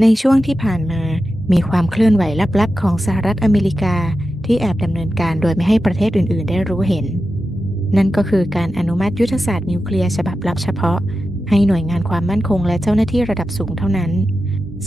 ในช่วงที่ผ่านมามีความเคลื่อนไหวลับๆ ของสหรัฐอเมริกาที่แอบดำเนินการโดยไม่ให้ประเทศอื่น ๆ ได้รู้เห็น นั่นก็คือการอนุมัติยุทธศาสตร์นิวเคลียร์ฉบับลับเฉพาะ ให้หน่วยงานความมั่นคงและเจ้าหน้าที่ระดับสูงเท่านั้น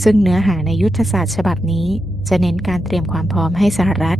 ซึ่งเนื้อหาในยุทธศาสตร์ฉบับนี้ จะเน้นการเตรียมความพร้อมให้สหรัฐ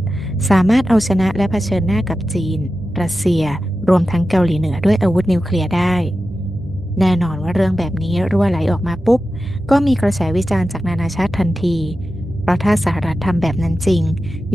สามารถเอาชนะและะเผชิญหน้ากับจีน รัสเซีย รวมทั้งเกาหลีเหนือด้วยอาวุธนิวเคลียร์ได้ แน่นอนว่าเรื่องแบบนี้รั่วไหลออกมาปุ๊บ ก็มีกระแสวิจารณ์จากนานาชาติทันที เพราะถ้าสหรัฐทำแบบนั้นจริง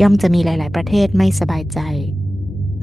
ย่อมจะมีหลาย ๆ ประเทศไม่สบายใจ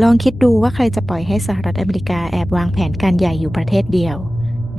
ลองคิดดูว่าใครจะปล่อยให้สหรัฐอเมริกาแอบวางแผนการใหญ่อยู่ประเทศเดียว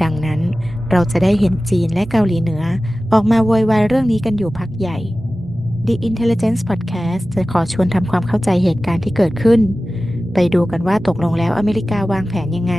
ดังนั้นเราจะได้เห็นจีนและเกาหลีเหนือ ออกมาโวยวายเรื่องนี้กันอยู่พักใหญ่ The Intelligence Podcast จะขอชวนทำความเข้าใจเหตุการณ์ที่เกิดขึ้น ไปดูกันว่าตกลงแล้วอเมริกาวางแผนยังไง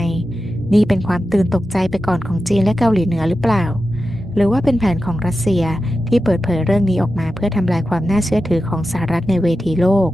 นี่เป็นความตื่นตกใจไปก่อนของจีนและเกาหลีเหนือหรือเปล่า หรือว่าเป็นแผนของรัสเซียที่เปิดเผยเรื่องนี้ออกมาเพื่อทำลายความน่าเชื่อถือของสหรัฐในเวทีโลก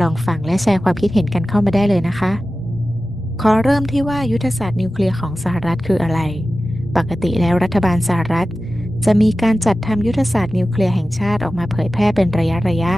ลองฟังและแชร์ความคิดเห็นกันเข้ามาได้เลยนะคะ ขอเริ่มที่ว่ายุทธศาสตร์นิวเคลียร์ของสหรัฐคืออะไร ปกติแล้วรัฐบาลสหรัฐ จะมีการจัดทำยุทธศาสตร์นิวเคลียร์แห่งชาติออกมาเผยแพร่เป็นระยะระยะ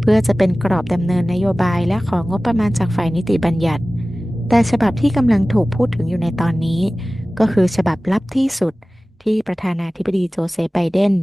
เพื่อจะเป็นกรอบดำเนินนโยบายและของบประมาณจากฝ่ายนิติบัญญัติ แต่ฉบับที่กำลังถูกพูดถึงอยู่ในตอนนี้ ก็คือฉบับลับที่สุดที่ประธานาธิบดีโจเซฟไบเดน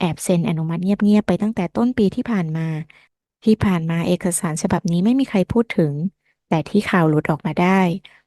แอบเซ็นอนุมัติเงียบๆไปตั้งแต่ต้นปีที่ผ่านมา ที่ผ่านมาเอกสารฉบับนี้ไม่มีใครพูดถึง แต่ที่ข่าวหลุดออกมาได้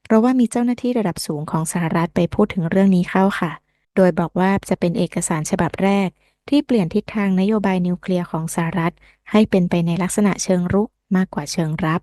เพราะว่ามีเจ้าหน้าที่ระดับสูงของสหรัฐไปพูดถึงเรื่องนี้เข้าค่ะ โดยบอกว่าจะเป็นเอกสารฉบับแรก ที่เปลี่ยนทิศทางนโยบายนิวเคลียร์ของสหรัฐ ให้เป็นไปในลักษณะเชิงรุกมากกว่าเชิงรับ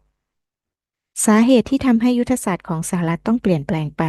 สาเหตุที่ทำให้ยุทธศาสตร์ของสหรัฐต้องเปลี่ยนแปลงไป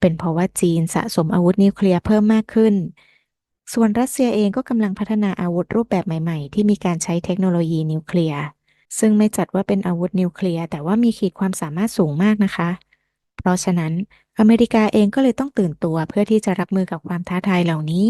เป็นเพราะว่าจีนสะสมอาวุธนิวเคลียร์เพิ่มมากขึ้น ส่วนรัสเซียเองก็กำลังพัฒนาอาวุธรูปแบบใหม่ๆ ที่มีการใช้เทคโนโลยีนิวเคลียร์ ซึ่งไม่จัดว่าเป็นอาวุธนิวเคลียร์แต่ว่ามีขีดความสามารถสูงมากนะคะ เพราะฉะนั้นอเมริกาเองก็เลยต้องตื่นตัวเพื่อที่จะรับมือกับความท้าทายเหล่านี้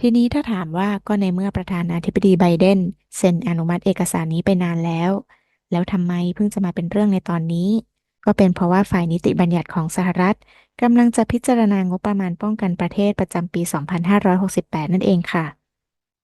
ทีนี้ถ้าถามว่าก็ในเมื่อประธานาธิบดีไบเดนเซ็นอนุมัติเอกสารนี้ไปนานแล้ว แล้วทำไมเพิ่งจะมาเป็นเรื่องในตอนนี้ ก็เป็นเพราะว่าฝ่ายนิติบัญญัติของสหรัฐกำลังจะพิจารณางบประมาณป้องกันประเทศประจำปี 2568 นั่นเองค่ะ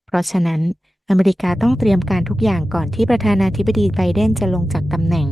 เพราะฉะนั้นอเมริกาต้องเตรียมการทุกอย่างก่อนที่ประธานาธิบดีไบเดนจะลงจากตำแหน่ง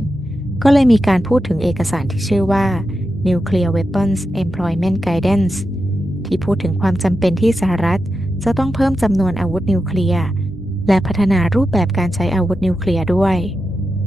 ก็เลยมีการพูดถึงเอกสารที่ชื่อว่า Nuclear Weapons Employment Guidance ที่พูดถึงความจำเป็นที่สหรัฐ จะต้องเพิ่มจำนวนอาวุธนิวเคลียร์ และพัฒนารูปแบบการใช้อาวุธนิวเคลียร์ด้วย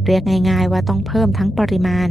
เรียกง่าย ๆ ว่าต้องเพิ่มทั้งปริมาณ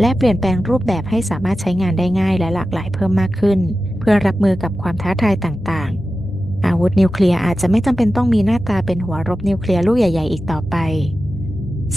และเปลี่ยนแปลงรูปแบบให้สามารถใช้งานได้ง่ายและหลากหลายเพิ่มมากขึ้น เพื่อรับมือกับความท้าทายต่างๆ อาวุธนิวเคลียร์อาจจะไม่จำเป็นต้องมีหน้าตาเป็นหัวรบนิวเคลียร์ลูกใหญ่ ๆ อีกต่อไป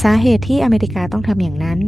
สาเหตุที่อเมริกาต้องทำอย่างนั้น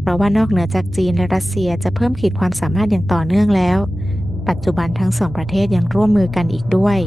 เพราะว่านอกเหนือจากจีนและรัสเซียจะเพิ่มขีดความสามารถอย่างต่อเนื่องแล้ว ปัจจุบันทั้งสองประเทศยังร่วมมือกันอีกด้วย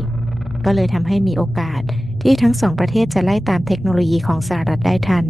ก็เลยทำให้มีโอกาสที่ทั้งสองประเทศจะไล่ตามเทคโนโลยีของสหรัฐได้ทัน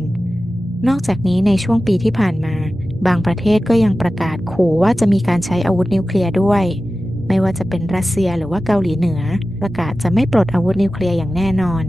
นอกจากนี้ในช่วงปีที่ผ่านมา บางประเทศก็ยังประกาศขู่ว่าจะมีการใช้อาวุธนิวเคลียร์ด้วย ไม่ว่าจะเป็นรัสเซียหรือว่าเกาหลีเหนือ ประกาศจะไม่ปลดอาวุธนิวเคลียร์อย่างแน่นอน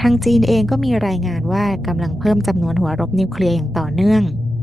ทางจีนเองก็มีรายงานว่ากำลังเพิ่มจำนวนหัวรบนิวเคลียร์อย่างต่อเนื่อง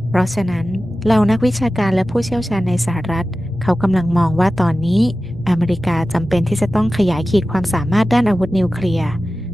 เพราะฉะนั้นเหล่านักวิชาการและผู้เชี่ยวชาญในสหรัฐ เขากำลังมองว่าตอนนี้ อเมริกาจำเป็นที่จะต้องขยายขีดความสามารถด้านอาวุธนิวเคลียร์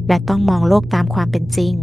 และต้องมองโลกตามความเป็นจริง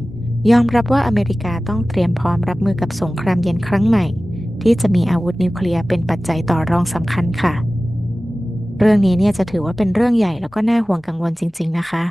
ยอมรับว่าอเมริกาต้องเตรียมพร้อมรับมือกับสงครามเย็นครั้งใหม่ ที่จะมีอาวุธนิวเคลียร์เป็นปัจจัยต่อรองสำคัญค่ะ เรื่องนี้เนี่ยจะถือว่าเป็นเรื่องใหญ่แล้วก็น่าห่วงกังวลจริง ๆ นะคะ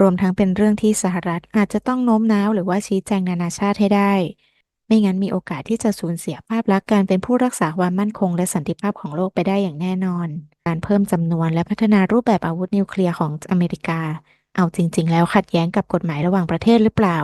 รวมทั้งเป็นเรื่องที่สหรัฐอาจจะต้องโน้มน้าวหรือว่าชี้แจงนานาชาติให้ได้ ไม่งั้นมีโอกาสที่จะสูญเสียภาพลักษณ์การเป็นผู้รักษาความมั่นคง และสันติภาพของโลกไปได้อย่างแน่นอน การเพิ่มจำนวนและพัฒนารูปแบบอาวุธนิวเคลียร์ของอเมริกา เอาจริง ๆ แล้วขัดแย้งกับกฎหมายระหว่างประเทศหรือเปล่า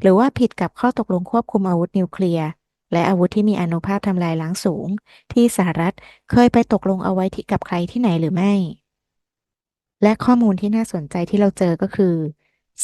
หรือว่าผิดกับข้อตกลงควบคุมอาวุธนิวเคลียร์และอาวุธที่มีอานุภาพทำลายล้างสูง ที่สหรัฐเคยไปตกลงเอาไว้ที่กับใครที่ไหนหรือไม่ และข้อมูลที่น่าสนใจที่เราเจอก็คือ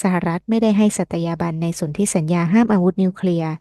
สหรัฐไม่ได้ให้สัตยาบันในส่วนที่สัญญาห้ามอาวุธนิวเคลียร์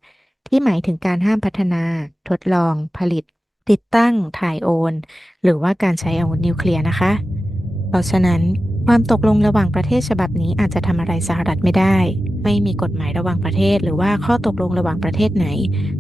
ที่หมายถึงการห้ามพัฒนา ทดลอง ผลิต ติดตั้ง ถ่ายโอน หรือว่าการใช้อาวุธนิวเคลียร์นะคะ เพราะฉะนั้น ความตกลงระหว่างประเทศฉบับนี้อาจจะทำอะไรสหรัฐไม่ได้ ไม่มีกฎหมายระหว่างประเทศ หรือว่าข้อตกลงระหว่างประเทศไหน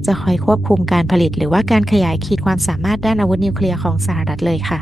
จะคอยควบคุมการผลิต หรือว่าการขยายขีดความสามารถด้านอาวุธนิวเคลียร์ของสหรัฐเลยค่ะ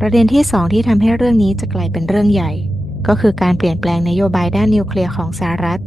ประเด็นที่สองที่ทำให้เรื่องนี้จะกลายเป็นเรื่องใหญ่ ก็คือการเปลี่ยนแปลงนโยบายด้านนิวเคลียร์ของสหรัฐ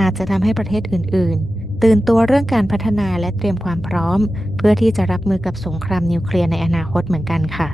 อาจจะทำให้ประเทศอื่น ๆ ตื่นตัวเรื่องการพัฒนาและเตรียมความพร้อม เพื่อที่จะรับมือกับสงครามนิวเคลียร์ในอนาคตเหมือนกันค่ะ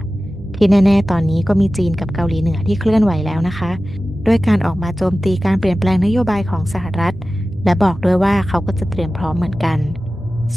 ที่แน่ๆ ตอนนี้ก็มีจีนกับเกาหลีเหนือที่เคลื่อนไหวแล้วนะคะ ด้วยการออกมาโจมตีการเปลี่ยนแปลงนโยบายของสหรัฐ และบอกด้วยว่าเขาก็จะเตรียมพร้อมเหมือนกัน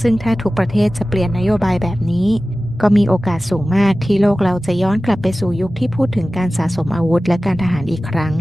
ซึ่งถ้าทุกประเทศจะเปลี่ยนนโยบายแบบนี้ ก็มีโอกาสสูงมากที่โลกเราจะย้อนกลับไปสู่ยุคที่พูดถึงการสะสมอาวุธ และการทหารอีกครั้ง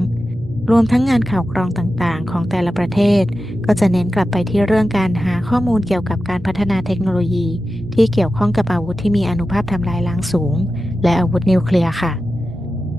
รวมทั้งงานข่าวกรองต่างๆ ของแต่ละประเทศ ก็จะเน้นกลับไปที่เรื่องการหาข้อมูลเกี่ยวกับการพัฒนาเทคโนโลยี ที่เกี่ยวข้องกับอาวุธที่มีอนุภาพทำลายล้างสูง และอาวุธนิวเคลียร์ค่ะ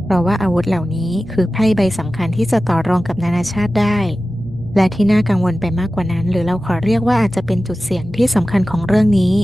เพราะว่าอาวุธเหล่านี้คือไพ่ใบสำคัญที่จะต่อรองกับนานาชาติได้ และที่น่ากังวลไปมากกว่านั้น หรือเราขอเรียกว่าอาจจะเป็นจุดเสี่ยงที่สำคัญของเรื่องนี้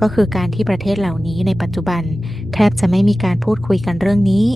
ก็คือการที่ประเทศเหล่านี้ในปัจจุบัน แทบจะไม่มีการพูดคุยกันเรื่องนี้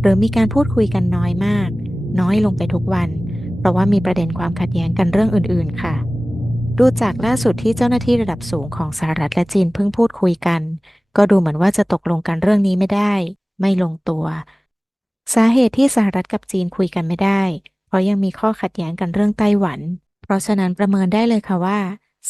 หรือมีการพูดคุยกันน้อยมาก น้อยลงไปทุกวัน เพราะว่ามีประเด็นความขัดแย้งกันเรื่องอื่น ๆ ค่ะ ดูจากล่าสุดที่เจ้าหน้าที่ระดับสูงของสหรัฐและจีนเพิ่งพูดคุยกัน ก็ดูเหมือนว่าจะตกลงกันเรื่องนี้ไม่ได้ ไม่ลงตัว สาเหตุที่สหรัฐกับจีนคุยกันไม่ได้ เพราะยังมีข้อขัดแย้งกันเรื่องไต้หวัน เพราะฉะนั้นประเมินได้เลยค่ะว่า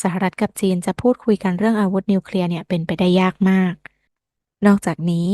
สหรัฐกับจีนจะพูดคุยกันเรื่องอาวุธนิวเคลียร์เนี่ยเป็นไปได้ยากมาก นอกจากนี้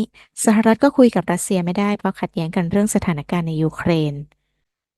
สหรัฐก็คุยกับรัสเซียไม่ได้เพราะขัดแย้งกันเรื่องสถานการณ์ในยูเครน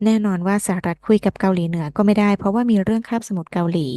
แน่นอนว่าสหรัฐคุยกับเกาหลีเหนือก็ไม่ได้ เพราะว่ามีเรื่องคาบสมุทรเกาหลี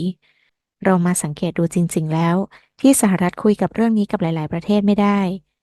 เรามาสังเกตดูจริง ๆ แล้ว ที่สหรัฐคุยกับเรื่องนี้กับหลาย ๆ ประเทศไม่ได้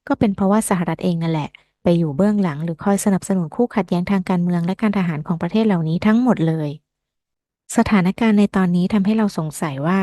ก็เป็นเพราะว่าสหรัฐเองนั่นแหละ ไปอยู่เบื้องหลังหรือคอยสนับสนุนคู่ขัดแย้งทางการเมืองและการทหารของประเทศเหล่านี้ทั้งหมดเลย สถานการณ์ในตอนนี้ทำให้เราสงสัยว่า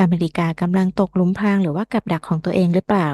อเมริกากำลังตกหลุมพรางหรือว่ากับดักของตัวเองหรือเปล่า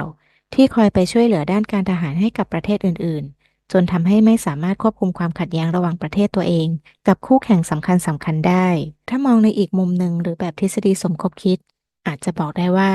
ที่คอยไปช่วยเหลือด้านการทหารให้กับประเทศอื่น ๆ จนทำให้ไม่สามารถควบคุมความขัดแย้งระหว่างประเทศตัวเอง กับคู่แข่งสำคัญสำคัญได้ ถ้ามองในอีกมุมหนึ่งหรือแบบทฤษฎีสมคบคิด อาจจะบอกได้ว่า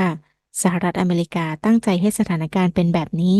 สหรัฐอเมริกาตั้งใจให้สถานการณ์เป็นแบบนี้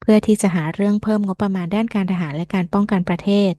เพื่อที่จะหาเรื่องเพิ่มงบประมาณด้านการทหารและการป้องกันประเทศ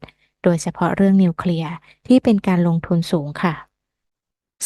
โดยเฉพาะเรื่องนิวเคลียร์ที่เป็นการลงทุนสูงค่ะ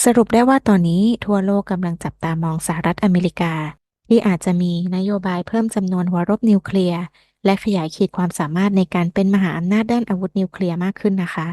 สรุปได้ว่าตอนนี้ทั่วโลกกำลังจับตามองสหรัฐอเมริกาที่อาจจะมีนโยบายเพิ่มจำนวนหัวรบนิวเคลียร์ และขยายขีดความสามารถในการเป็นมหาอำนาจด้านอาวุธนิวเคลียร์มากขึ้นนะคะ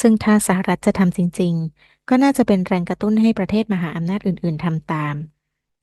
ซึ่งถ้าสหรัฐจะทำจริง ๆ ก็น่าจะเป็นแรงกระตุ้นให้ประเทศมหาอำนาจอื่น ๆทำตาม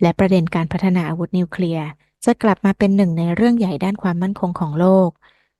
และประเด็นการพัฒนาอาวุธนิวเคลียร์จะกลับมาเป็นหนึ่งในเรื่องใหญ่ด้านความมั่นคงของโลก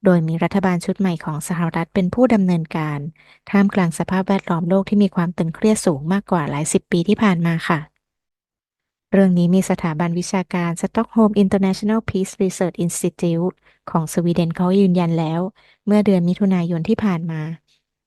โดยมีรัฐบาลชุดใหม่ของสหรัฐเป็นผู้ดำเนินการ ท่ามกลางสภาพแวดล้อมโลกที่มีความตึงเครียดสูงมากกว่าหลายสิบปีที่ผ่านมาค่ะเรื่องนี้มีสถาบันวิชาการ Stockholm International Peace Research Institute ของสวีเดนเขายืนยันแล้ว เมื่อเดือนมิถุนายนที่ผ่านมา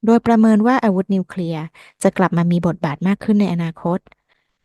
โดยประเมินว่าอาวุธนิวเคลียร์จะกลับมามีบทบาทมากขึ้นในอนาคต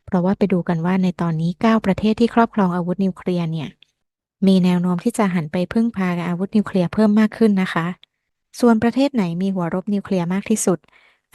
เพราะว่าไปดูกันว่าในตอนนี้ 9 ประเทศที่ครอบครองอาวุธนิวเคลียร์เนี่ย มีแนวโน้มที่จะหันไปพึ่งพาอาวุธนิวเคลียร์เพิ่มมากขึ้นนะคะ ส่วนประเทศไหนมีหัวรบนิวเคลียร์มากที่สุด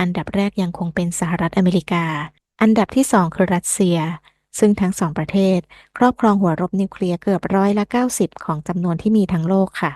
อันดับแรกยังคงเป็นสหรัฐอเมริกา อันดับที่สองคือรัสเซีย ซึ่งทั้งสองประเทศ ครอบครองหัวรบนิวเคลียร์เกือบร้อยละ90 ของจำนวนที่มีทั้งโลกค่ะ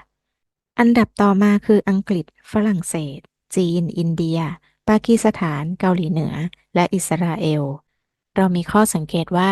อันดับต่อมาคืออังกฤษ ฝรั่งเศส จีน อินเดีย ปากีสถาน เกาหลีเหนือ และอิสราเอล เรามีข้อสังเกตว่า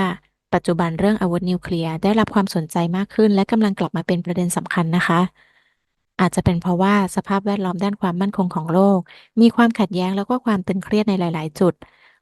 ปัจจุบันเรื่องอาวุธนิวเคลียร์ได้รับความสนใจมากขึ้น และกำลังกลับมาเป็นประเด็นสำคัญนะคะอาจจะเป็นเพราะว่าสภาพแวดล้อมด้านความมั่นคงของโลก มีความขัดแย้งแล้วก็ความตึงเครียดในหลาย ๆ จุด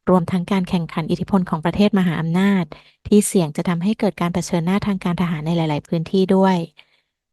รวมทั้งการแข่งขันอิทธิพลของประเทศมหาอำนาจ ที่เสี่ยงจะทำให้เกิดการเผชิญหน้าทางการทหารในหลาย ๆ พื้นที่ด้วย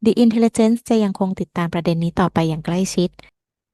The Intelligence จะยังคงติดตามประเด็นนี้ต่อไปอย่างใกล้ชิด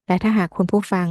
และถ้าหากคุณผู้ฟัง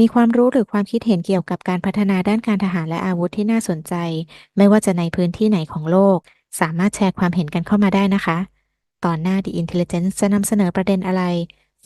มีความรู้หรือความคิดเห็นเกี่ยวกับการพัฒนาด้านการทหารและอาวุธที่น่าสนใจ ไม่ว่าจะในพื้นที่ไหนของโลก สามารถแชร์ความเห็นกันเข้ามาได้นะคะ ตอนหน้า The Intelligence จะนำเสนอประเด็นอะไร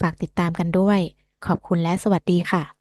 ฝากติดตามกันด้วย ขอบคุณและสวัสดีค่ะ